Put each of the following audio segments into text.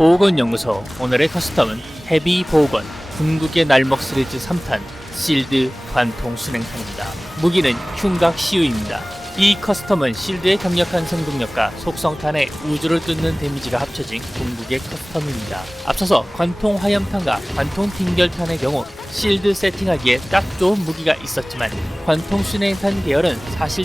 보건연구소 오늘의 커스텀은 헤비 보건 궁극의 날먹 시리즈 3탄 실드 관통 순행탄입니다. 무기는 흉각 시우입니다. 이 커스텀은 실드의 강력한 생동력과 속성탄의 우주를 뚫는 데미지가 합쳐진 궁극의 커스텀입니다. 앞서서 관통 화염탄과 관통 빙결탄의 경우 실드 세팅하기에 딱 좋은 무기가 있었지만 관통 순행탄 계열은 사실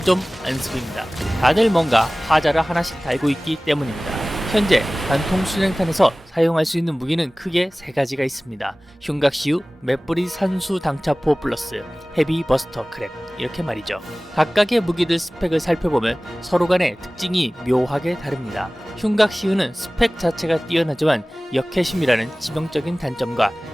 좀 안습입니다. 다들 뭔가 화자를 하나씩 달고 있기 때문입니다. 현재 관통 순행탄에서 사용할 수 있는 무기는 크게 세 가지가 있습니다. 흉각시우, 맷뿌리 산수 당차포 플러스, 헤비 버스터 크랩 이렇게 말이죠. 각각의 무기들 스펙을 살펴보면 서로 간의 특징이 묘하게 다릅니다. 흉각시우는 스펙 자체가 뛰어나지만 역해심이라는 치명적인 단점과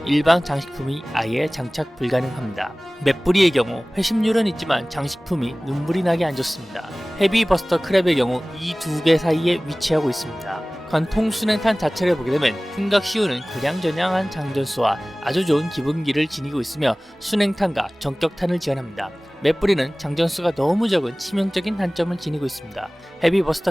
일반 장식품이 아예 장착 불가능합니다. 맷뿌리의 경우 회심률은 있지만 장식품이 눈물이 나게 안 좋습니다. 헤비 버스터 크랩의 경우 이 두 개 사이에 위치하고 있습니다. 관통 순행탄 자체를 보게 되면 흉각 시우는 그냥저냥한 장전수와 아주 좋은 기본기를 지니고 있으며 순행탄과 전격탄을 지원합니다. 맷뿌리는 장전수가 너무 적은 치명적인 단점을 지니고 있습니다. 헤비 버스터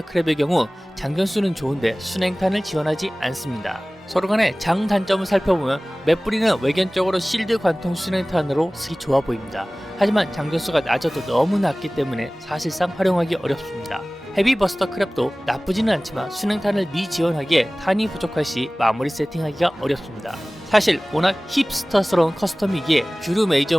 크랩의 경우 장전수는 좋은데 순행탄을 지원하지 않습니다. 서로 간의 장 단점을 살펴보면 맷뿌리는 외견적으로 실드 관통 순행탄으로 쓰기 좋아 보입니다. 하지만 장전수가 낮아도 너무 낮기 때문에 사실상 활용하기 어렵습니다. 헤비 버스터 크랩도 나쁘지는 않지만 순행탄을 미지원하기에 탄이 부족할 시 마무리 세팅하기가 어렵습니다. 사실 워낙 힙스터스러운 커스텀이기에 주류 메이저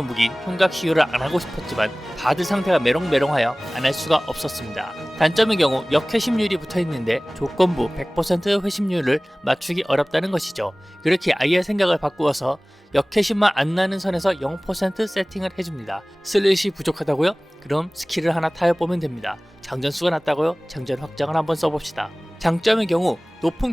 무기인 흉각 시유를 안 하고 싶었지만 다들 상태가 메롱메롱하여 안 할 수가 없었습니다. 단점의 경우 역회심률이 붙어 있는데 조건부 100% 회심률을 맞추기 어렵다는 것이죠. 그렇게 아예 생각을 바꾸어서 역회심만 안 나는 선에서 0% 세팅을 해줍니다. 슬릿이 부족하다고요? 그럼 스킬을 하나 타협보면 됩니다. 장전수가 낮다고요? 장전 확장을 한번 써봅시다. 장점의 경우 높은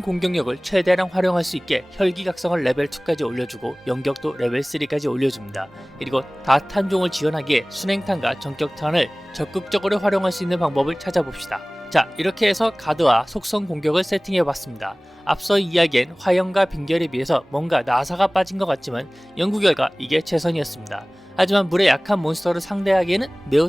공격력을 최대량 활용할 수 있게 혈기각성을 레벨 2까지 올려주고 연격도 레벨 3까지 올려줍니다. 그리고 다탄종을 지원하기에 순행탄과 전격탄을 적극적으로 활용할 수 있는 방법을 찾아봅시다. 자 이렇게 해서 가드와 속성 공격을 세팅해봤습니다. 앞서 이야기한 화염과 빙결에 비해서 뭔가 나사가 빠진 것 같지만 연구 결과 이게 최선이었습니다. 하지만 물에 약한 몬스터를 상대하기에는 매우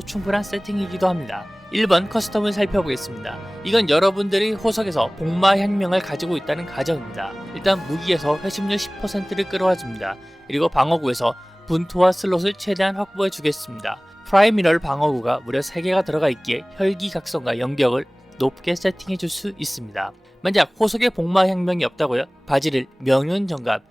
충분한 세팅이기도 합니다. 1번 커스텀을 살펴보겠습니다. 이건 여러분들이 호석에서 복마 혁명을 가지고 있다는 가정입니다. 일단 무기에서 회심률 10%를 끌어와줍니다. 그리고 방어구에서 분투와 슬롯을 최대한 확보해 주겠습니다. 프라이미널 방어구가 무려 3개가 들어가 있기에 혈기 각성과 연격을 높게 세팅해 줄 수 있습니다. 만약 호석에 복마 혁명이 없다고요? 바지를 명륜 정갑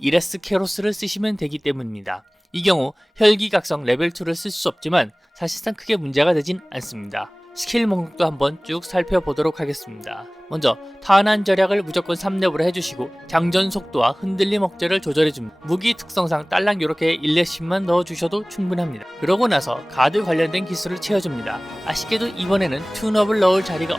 이레스 케로스를 쓰시면 되기 때문입니다. 이 경우 혈기 각성 레벨 2를 쓸 수 없지만 사실상 크게 문제가 되진 않습니다. 스킬 목록도 한번 쭉 살펴보도록 하겠습니다. 먼저 탄환 절약을 무조건 3렙으로 해주시고 장전 속도와 흔들림 억제를 조절해줍니다. 무기 특성상 딸랑 이렇게 1렙씩만 넣어주셔도 충분합니다. 그러고 나서 가드 관련된 기술을 채워줍니다. 아쉽게도 이번에는 튠업을 넣을 자리가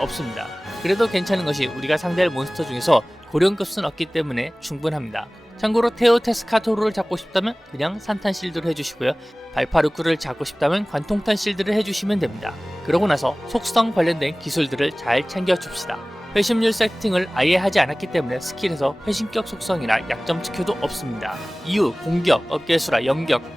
없습니다. 그래도 괜찮은 것이 우리가 상대할 몬스터 중에서 고령급수는 없기 때문에 충분합니다. 참고로 테오 테스카토르를 잡고 싶다면 그냥 산탄 실드를 해주시고요. 발파르크를 잡고 싶다면 관통탄 실드를 해주시면 됩니다. 그러고 나서 속성 관련된 기술들을 잘 챙겨줍시다. 회심률 세팅을 아예 하지 않았기 때문에 스킬에서 회심격 속성이나 약점 지켜도 없습니다. 이후 공격, 어깨수라, 연격,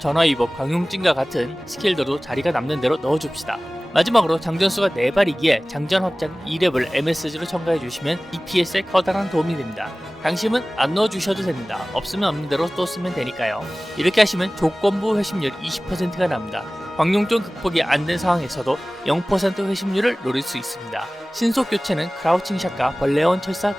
전화위복, 광용진과 같은 스킬들도 자리가 남는 대로 넣어줍시다. 마지막으로 장전수가 4발이기에 장전 확장 2렙을 MSG로 첨가해 주시면 DPS에 커다란 도움이 됩니다. 강심은 안 넣어 주셔도 됩니다. 없으면 없는 대로 또 쓰면 되니까요. 이렇게 하시면 조건부 회심률 20%가 납니다. 광용존 극복이 안 된 상황에서도 0% 회심률을 노릴 수 있습니다. 신속 교체는 크라우칭 샷과 벌레원 철사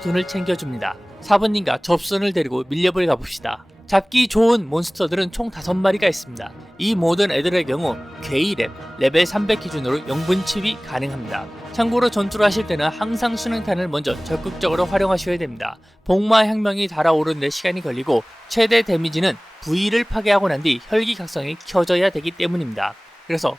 둔을 챙겨줍니다. 사부님과 접선을 데리고 밀렵을 가봅시다. 잡기 좋은 몬스터들은 총 5마리가 있습니다. 이 모든 애들의 경우 괴이랩 레벨 300 기준으로 영분 칩이 가능합니다. 참고로 전투를 하실 때는 항상 순행탄을 먼저 적극적으로 활용하셔야 됩니다. 복마 혁명이 달아오르는데 시간이 걸리고 최대 데미지는 V를 파괴하고 난 뒤 혈기 각성이 켜져야 되기 때문입니다. 그래서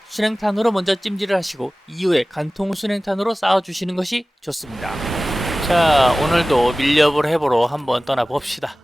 순행탄으로 먼저 찜질을 하시고 이후에 간통 순행탄으로 쌓아주시는 것이 좋습니다. 자 오늘도 밀렵을 해보러 한번 떠나봅시다.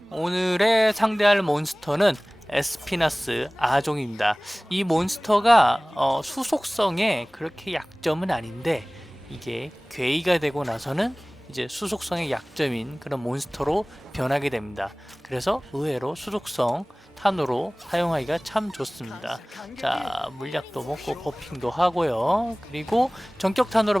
오늘의 상대할 몬스터는 에스피나스 아종입니다. 이 몬스터가 어, 수속성에 그렇게 약점은 아닌데 이게 괴이가 되고 나서는 이제 수속성의 약점인 그런 몬스터로 변하게 됩니다. 그래서 의외로 수속성 탄으로 사용하기가 참 좋습니다. 자, 물약도 먹고 버핑도 하고요. 그리고 전격 탄으로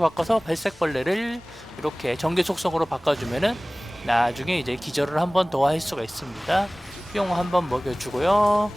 바꿔서 발색벌레를 이렇게 전기 속성으로 바꿔주면은 나중에 이제 기절을 한 번 더 할 수가 있습니다. 뿅 한 번 먹여주고요.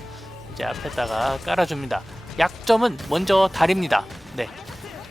이제 앞에다가 깔아줍니다. 약점은 먼저 다리입니다. 네.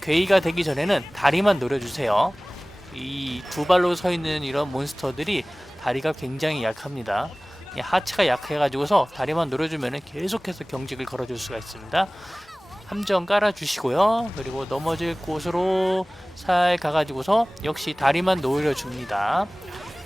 괴이가 되기 전에는 다리만 노려주세요. 이 두 발로 서 있는 이런 몬스터들이 다리가 굉장히 약합니다. 이 하체가 약해가지고서 다리만 노려주면 계속해서 경직을 걸어줄 수가 있습니다. 함정 깔아주시고요. 그리고 넘어질 곳으로 살 가가지고서 역시 다리만 노려줍니다.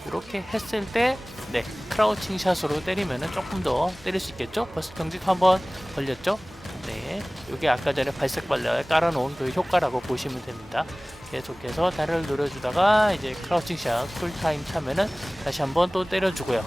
이렇게 했을 때, 네, 크라우칭 샷으로 때리면은 조금 더 때릴 수 있겠죠? 벌써 경직 한번 걸렸죠? 네, 이게 아까 전에 발색 발레 깔아놓은 그 효과라고 보시면 됩니다. 계속해서 다리를 노려주다가 이제 크라우칭 샷 쿨타임 차면은 다시 한번 또 때려주고요.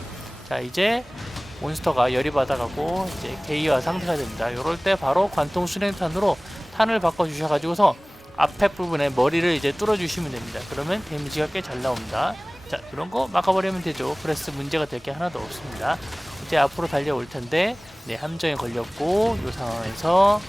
자, 이제 몬스터가 열이 받아가고 이제 게이와 상태가 됩니다. 이럴 때 바로 관통 수냉탄으로 탄을 바꿔 주셔가지고서 앞에 부분에 머리를 이제 뚫어 주시면 됩니다. 그러면 데미지가 꽤 잘 나옵니다. 자 이런 거 막아버리면 되죠. 그래서 문제가 될 게 하나도 없습니다. 이제 앞으로 달려올 텐데 네 함정에 걸렸고 이 상황에서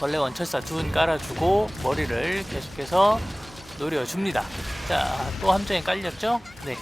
벌레 원철사 둔 깔아주고 머리를 계속해서 노려줍니다. 자또 함정에 깔렸죠? 네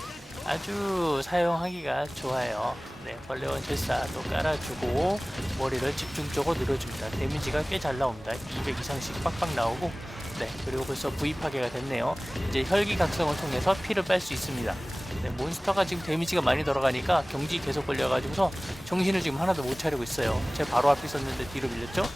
아주 사용하기가 좋아요. 네, 벌레 원 철사도 깔아주고 머리를 집중적으로 늘어줍니다. 데미지가 꽤 잘 나옵니다. 200 이상씩 빡빡 나오고 네, 그리고 벌써 파괴가 됐네요. 이제 혈기 각성을 통해서 피를 뺄 수 있습니다. 네, 몬스터가 지금 데미지가 많이 들어가니까 경지 계속 걸려가지고서 정신을 지금 하나도 못 차리고 있어요. 제 바로 앞에 있었는데 뒤로 밀렸죠?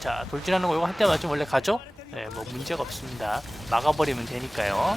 자, 돌진하는 거 이거 한 대 맞으면 원래 가죠? 네, 뭐 문제가 없습니다. 막아버리면 되니까요.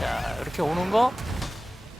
자, 이렇게 오는 거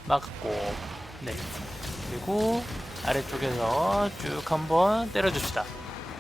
막고 네 그리고 아래쪽에서 쭉 한번 때려줍시다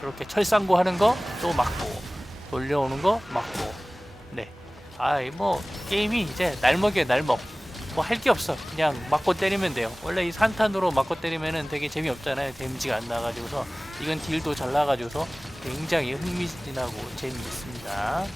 이렇게 철상구 하는 거 또 막고 돌려오는 거 막고. 네. 아이 뭐 게임이 이제 날먹이에 날먹. 뭐 할 게 없어. 그냥 맞고 때리면 돼요. 원래 이 산탄으로 맞고 때리면은 되게 재미없잖아요. 데미지가 안 나가지고서. 이건 딜도 잘 나가지고서 굉장히 흥미진하고 재미있습니다.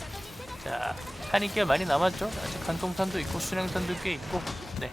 자 탄이 꽤 많이 남았죠? 아직 간통탄도 있고 순행탄도 꽤 있고. 네.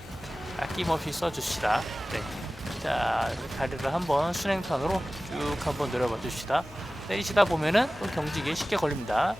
아낌없이 써줍시다. 네. 자, 다리를 한번 순행탄으로 쭉 한번 내려봐 줍시다. 때리시다 보면은 또 경직에 쉽게 걸립니다.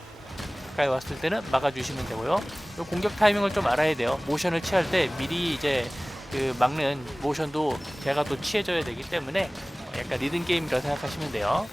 가까이 왔을 때는 막아주시면 되고요. 요 공격 타이밍을 좀 알아야 돼요. 모션을 취할 때 미리 이제 그 막는 모션도 제가 또 취해줘야 되기 때문에 약간 리듬 게임이라고 생각하시면 돼요.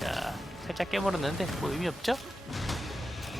자, 살짝 깨물었는데 뭐 의미 없죠?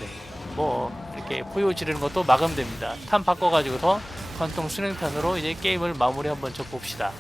네. 뭐 이렇게 포효 지르는 것도 막으면 됩니다. 탄 바꿔가지고서 관통 순행탄으로 이제 게임을 마무리 한번 줘 봅시다.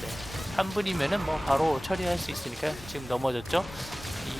네. 한 분이면은 뭐 바로 처리할 수 있으니까요. 지금 넘어졌죠?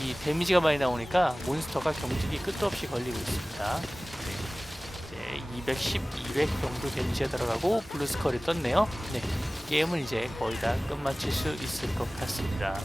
이 데미지가 많이 나오니까 몬스터가 경직이 끝도 없이 걸리고 있습니다. 네. 이제 210, 200 정도 데미지가 들어가고 블루스컬이 떴네요. 네. 게임은 이제 거의 다 끝마칠 수 있을 것 같습니다.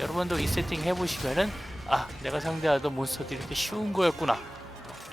여러분도 이 세팅 해보시면은 아 내가 상대하던 몬스터들이 이렇게 쉬운 거였구나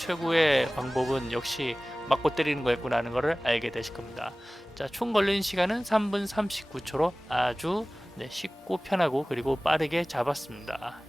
최고의 방법은 역시 맞고 때리는 거였구나 하는 것을 알게 되실 겁니다. 자, 총 걸린 시간은 3분 39초로 아주 네, 쉽고 편하고 그리고 빠르게 잡았습니다.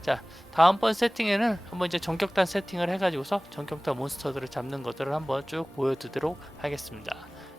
자, 다음번 세팅에는 한번 이제 전격단 세팅을 해가지고서 전격단 몬스터들을 잡는 것들을 한번 쭉 보여드리도록 하겠습니다.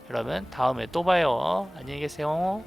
그러면 다음에 또 봐요. 안녕히 계세요.